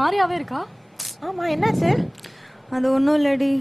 மாறியாவே இருக்கா? ஆமா என்னாச்சு? அது ஒன்றும் இல்லடி.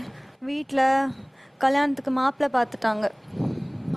வீட்டில் கல்யாணத்துக்கு மாப்பிள்ளை பார்த்துட்டாங்க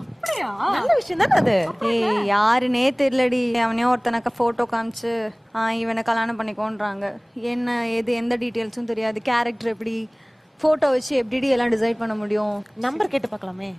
அப்படியா? நல்ல விஷயம் தானே அது? ஏய் யாருனே தெரியலடி. அவனே ஒருத்தனக்க ஃபோட்டோ காமிச்சு ஆ இவனை கல்யாணம் பண்ணிக்கோன்றாங்க. என்ன எது எந்த டீட்டெயில்ஸும் தெரியாது. கேரக்டர் எப்படி? ஃபோட்டோ வச்சு எப்படிடி எல்லாம் டிசைட் பண்ண முடியும்? நம்பர் கேட்டு பார்க்கலாமே.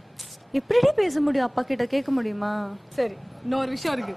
எப்படிடி பேச முடியும்? அப்பா கிட்ட கேட்க முடியுமா? சரி இன்னொரு விஷயம் இருக்கு.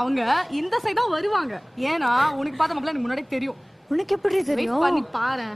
அவங்க இந்த சைடா வருவாங்க. ஏன்னா உனக்கு பார்த்த மாப்பிள்ள எனக்கு முன்னாடி தெரியும். உனக்கு எப்படி தெரியும்? பண்ணி பாரு.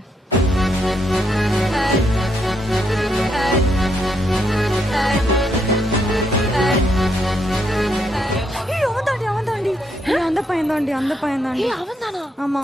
அந்த பையன் தாண்டி அந்த பையன் தாண்டி. அவன் தானா? ஆமா.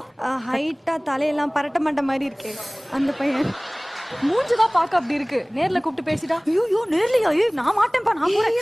ஹைட்டா தலையெல்லாம் பரட்ட மாட்ட மாதிரி இருக்கே. அந்த பையன். மூஞ்சுதான் பார்க்க அப்படி இருக்கு. நேர்ல கூப்பிட்டு பேசிட்டா ஐயோ நேர்லயா? ஏய் நான் மாட்டேன்ப்பா நான் போறேன்.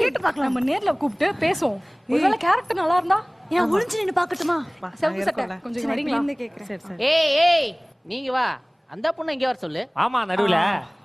கேட்டு பார்க்கலாம். நம்ம நேர்ல கூப்பிட்டு பேசுவோம். ஒருவேளை கேரக்டர் நல்லா இருந்தா? ஏன் ஒளிஞ்சு நின்னு பார்க்கட்டுமா? செவப்பு சட்டை. கொஞ்சம் வரீங்களா கேக்குறேன். சரி சரி. ஏய் ஏய் நீங்க வா. அந்த பொண்ணு இங்க வர சொல்லு. ஆமா நடுவுல.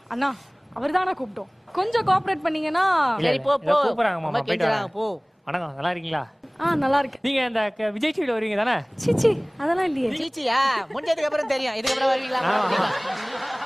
அண்ணா அவர்தானா கூப்பிட்டோம். கொஞ்சம் கோஆபரேட் பண்ணீங்கன்னா சரி போ போ. கூப்பிடுறாங்க மாமா, போயிட்டு. போ. வணக்கம். நல்லா இருக்கீங்களா ஆ நல்லா இருக்கேன் நீங்க இந்த க- விஜய் டிவில வருவீங்க தானே? சிச்சி அதெல்லாம் இல்லையே. சீச்சியா? முடிஞ்சதுக்கு அப்புறம் தெரியும் இதுக்கு அப்புறம் வருவீங்களா?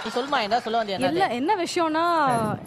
நீ சொல்லுமா என்ன சொல்ல வந்தியா இல்ல என்ன விஷயம்னா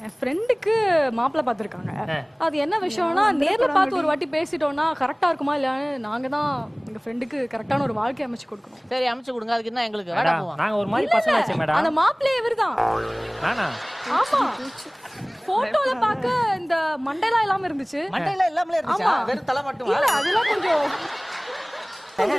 என் ஃப்ரெண்டுக்கு மாப்பிள்ளை பார்த்துருக்காங்க. அது என்ன விஷயம்னா நேர்ல பார்த்து ஒரு வாட்டி பேசிட்டோம்னா கரெக்டா இருக்குமா இல்லையான்னு நாங்க தான் எங்க ஃப்ரெண்டுக்கு கரெக்டான ஒரு வாழ்க்கை அமைச்சு கொடுக்கணும். சரி அமுச்சு கொடுங்க. அதுக்கு என்ன எங்களுக்கு? வேடா மேடம் போவோம். நாங்க ஒரு மாதிரி பசங்க ஆச்சு அந்த மேடம். மாப்பிள்ளையே இவர்தான். நானா? ஆமா. போட்டோல பார்க்க இந்த மண்டைலாம் இல்லாம இருந்துச்சு. மண்டையில இல்லாமலே இருந்துச்சா. வெறும் தலை மட்டும்? இல்ல அதெல்லாம் கொஞ்சம்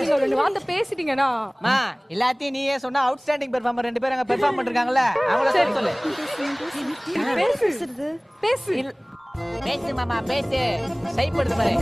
நீங்க ரெண்டு வார்த்தை பேசிட்டீங்கன்னா எல்லாத்தையும் நீயே சொன்னா அவுட்ஸ்டாண்டிங் பெர்ஃபார்மர் ரெண்டு பேரும் அங்க பெர்ஃபார்ம் பண்ணிருக்காங்கல்ல? அவங்கள சரி. சொல்லு. பேசு? பேசு. பேசு மாமா பேசு. சைப்படுது பாரு.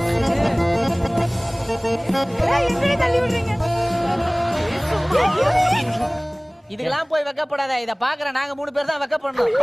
இதுக்கெல்லாம் போய் வெக்கப்படாத. இத பாக்குற நாங்க மூணு பேர் தான் வெக்கப்படணும்.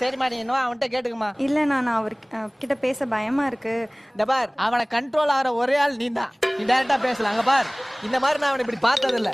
சரிம்மா நீ இன்னும் அவன்கிட்ட கேட்டுக்குமா? இல்ல நான் அவர் கிட்ட பேச பயமா இருக்கு. இந்த பார் அவனை கண்ட்ரோல் ஆகிற ஒரே ஆள் நீ தான் நீ டேரக்டா பேசலாம். அங்க பார் இந்த மாதிரி நான் அவனை இப்படி பார்த்தது இல்ல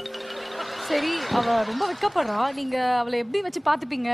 சரி அவ ரொம்ப வெக்கப்படுறா நீங்க அவளை எப்படி வச்சு பாத்துப்பீங்க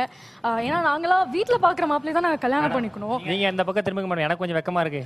ஆஹ் ஏன்னா நாங்களாம் வீட்ல பாக்குற மாப்பிள்ளை தான் நாங்க கல்யாணம் பண்ணிக்கணும். நீங்க இந்த பக்கம் மேடம். எனக்கு கொஞ்சம் வெக்கமா இருக்கு.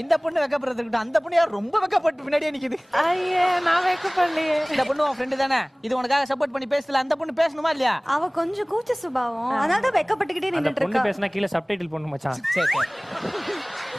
இந்த பொண்ணு வெக்கப்படுறது இருக்கட்டும். அந்த பொண்ணு யார்? ரொம்ப வெக்கப்பட்டு பின்னாடியே நிக்குது. ஐயே நான் வைக்கப்படலையே. இந்த பொண்ணு உன் ஃப்ரெண்டு தானே? இது உனக்காக சப்போர்ட் பண்ணி பேசல. அந்த பொண்ணு பேசணுமா இல்லையா? அவ கொஞ்சம் கூச்ச சுபாவம். அதனால தான் வெக்கப்பட்டுக்கிட்டே நின்னுட்டு பொண்ணு இருக்கா. பேசினா கீழே சப்டைட்டில் பொண்ணு மச்சான். சரி சரி.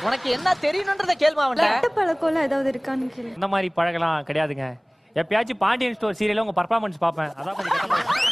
உனக்கு என்ன தெரியணுன்றத கேள்வி அவன்கிட்ட. கெட்ட பழக்கம்லாம் ஏதாவது இருக்கான்னு கேளு. இந்த மாதிரி பழகலாம் கிடையாதுங்க. எப்பயாச்சும் பாண்டியன் ஸ்டோர் சீரியல்ல உங்க பர்ஃபார்மன்ஸ் பார்ப்பேன். அதான் கொஞ்சம் கெட்ட பழக்கம்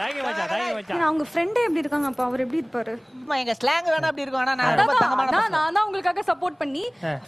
தேங்க்யூ மச்சான் தேங்க்யூ மச்சான் ஏன்னா, அவங்க ஃப்ரெண்டே எப்படி இருக்காங்க? அப்ப அவர் எப்படி இருப்பாரு? எங்க ஸ்லாங் வேணா அப்படி இருக்கும். ஆனா நான் ரொம்ப தங்கமான நான் தான் உங்களுக்காக சப்போர்ட் பண்ணி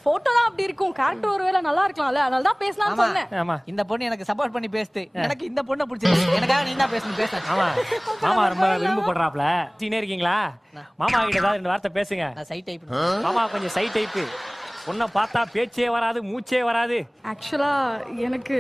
போட்டோ தான் அப்படி இருக்கும். கேரக்டர் ஒருவேளை நல்லா இருக்கலாம்ல. அதனால தான் பேசலாம்னு சொன்னேன். ஆமா. இந்த பொண்ணு எனக்கு சப்போர்ட் பண்ணி பேசுது. எனக்கு இந்த பொண்ணை பிடிச்சிருக்கு எனக்காக நீ தான் பேசணும். பேச. ஆமா. மாமா ரொம்ப விரும்பப்படுறாப்ல சீனே இருக்கீங்களா? மாமா கிட்ட ஏதாவது ரெண்டு வார்த்தை பேசுங்க. நான் சைட் டைப் மாமா கொஞ்சம் சை டைப்பு உன்னை பார்த்தா பேச்சே வராது மூச்சே வராது. ஆக்சுவலா எனக்கு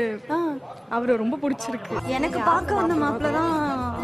அவரை ரொம்ப பிடிச்சிருக்கு. எனக்கு பார்க்க வந்த மாப்பிள்ள தான்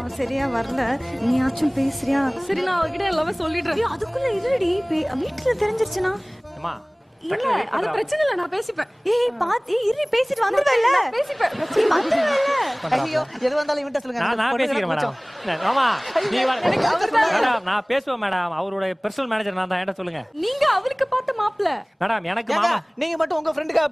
சரியா வரல. நீயாச்சும் பேசுறியா? சரி நான் அவர்கிட்ட எல்லாமே சொல்லிடுறேன். அதுக்குள்ள இருடி பே- வீட்டுல தெரிஞ்சிருச்சுனா? அம்மா இல்ல அது பிரச்சனை இல்ல நான் பேசிப்பேன். ஏய் பாத்து இரு பேசிட்டு வந்துருவேல்ல பேசிப்பேன். ஏய், வந்துருவேல்ல ஐயோ எது வந்தாலும் இவன்ட்ட சொல்லுங்க. நான் பேசிக்கிறேன் மேடம். மாமா நீ வர- மேடம் நான் பேசுவேன் மேடம். அவரோட பர்சனல் மேனேஜர் நான் தான். என்கிட்ட சொல்லுங்க. நீங்க அவருக்கு பார்த்த மாப்பிள்ள. மேடம் எனக்கு மாமா நீங்க மட்டும் உங்க ஃப்ரெண்டுக்காக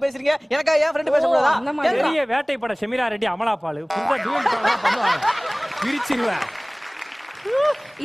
பேசுறீங்க? எனக்கா என் ஃப்ரெண்டு அந்த மாதிரி. பெரிய வேட்டை பட ஷெமிரா ரெட்டி அமலா பாலு. புதுசா படம்லாம் பண்ணுவாங்க. பிரிச்சிருவேன்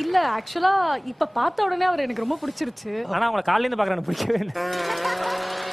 இல்ல ஆக்சுவலா இப்ப பார்த்த உடனே அவர் எனக்கு ரொம்ப பிடிச்சிருச்சு. ஆனா அவங்கள காலையில இருந்து பாக்குறேன் பிடிக்கவே இல்லை.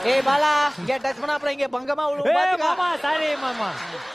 ஏய் பாலா இங்க டச் பண்ணா அப்புறம் இங்க பங்கமா விழுவும் பாத்துக்கோ. மாமா சாரி மாமா.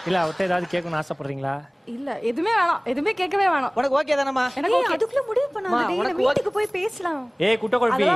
இல்ல அவர்கிட்ட ஏதாவது கேட்கணும்னு ஆசைப்படுறீங்களா? இல்ல எதுவுமே வேணாம். எதுவுமே கேட்கவே வேணாம். உனக்கு ஓகே தானம்மா? எனக்கு okay. அதுக்குள்ள முடிவு இல்ல உனக்கு வீட்டுக்கு போய் பேசலாம். ஏய் குட்ட குழப்பி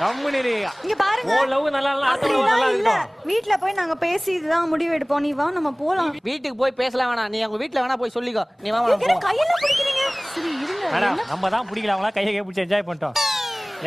கம்முனு. இங்க பாருங்க. ஓ லவ் நல்லா இல்ல அடுத்த நல்லா இல்ல. வீட்ல போய் நாங்க பேசி இதுதான் முடிவு எடுப்போம். நீ வா நம்ம போலாம். வீட்டுக்கு போய் பேசலாம் வேணாம். நீ அவங்க வீட்ல வேணா போய் சொல்லிக்கோ. நீ வா என்ன கையெல்லாம் பிடிக்கிறீங்க சரி இருங்க. மேடம் நம்ம தான் பிடிக்கல அவங்களா கையை கை பிடிச்சி என்ஜாய் பண்ணிட்டோம்.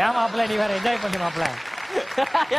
ஏன் மாப்பிள்ள நீ வேற என்ஜாய் பண்ணு மாப்பிள்ள?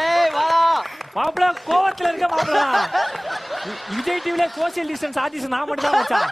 ஏய் வாடா. மாப்பிள்ள கோவத்துல இருக்க மாப்பிள்ள விஜய் டிவில சோசியல் டிஸ்டன்ஸ் ஆர்டிஸ்ட் நான் மட்டும் தான் வச்சான்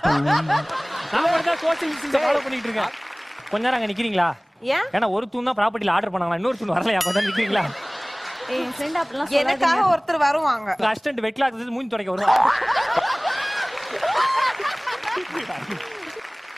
நான் மட்டும் தான் சோசியல் டிஸ்டன்ஸ் ஃபாலோ பண்ணிட்டு இருக்கேன். கொஞ்ச நேரம் அங்க நிக்கிறீங்களா? ஏன்? ஏன்னா ஒரு தூண் தான் ப்ராப்பர்ட்டில ஆர்டர் பண்ணாங்களா? இன்னொரு தூண் வரலையா? கொஞ்சம் நிக்கிறீங்களா? எனக்காக ஒருத்தர் வருவாங்க. அசிஸ்டன்ட் வெட்லாக் மூஞ்சி துடைக்க வருவான்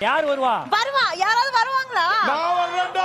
யார் வருவா? வருவா. யாராவது வருவாங்களா? நான் வர்றேன்டா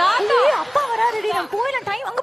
தாத்தா. அப்பா வராருடி. நான் போயில டைம் அங்க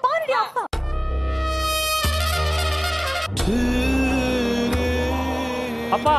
அப்பா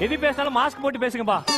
எது பேசினாலும் மாஸ்க் போட்டு பேசுங்கப்பா.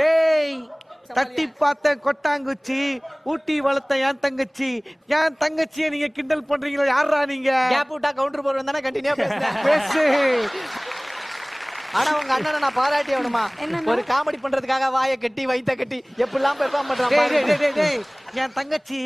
டேய் தட்டி பார்த்த கொட்டாங்குச்சி ஊட்டி வளர்த்த என் தங்கச்சி? என் தங்கச்சியை நீங்க கிண்டல் பண்றீங்களா யாரா நீங்க? கேப் விட்டா கவுண்டர் போடுவேன் தானே கண்டினியூ பேசு. ஆனா உங்க அண்ணனை நான் பாராட்டி ஆகணுமா? ஒரு காமெடி பண்றதுக்காக வாயை கட்டி வயித்த கட்டி எப்படிலாம் பெர்ஃபார்ம் டேய், டேய், டேய், பண்றான். என் தங்கச்சி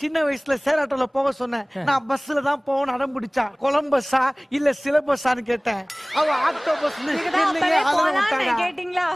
சின்ன வயசுல சேராட்டோல போக சொன்னேன். நான் பஸ்ல தான் போகணும் அடம் பிடிச்சா கொலம்பஸா இல்ல சிலபஸான்னு கேட்டேன். அவ ஆக்டோ பஸ் என்னையே அலற விட்டாடா. கேட்டிங்களா?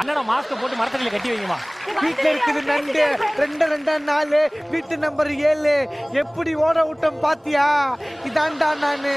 அண்ணனை மாஸ்க் போட்டு மரத்தடியில கட்டி வைங்கம்மா. வீட்டுல இருக்குது நண்டு. ரெண்டு ரெண்டா நாலு. வீட்டு நம்பர் ஏழு. எப்படி ஓட விட்டோம் பாத்தியா? இதான்டா நானு.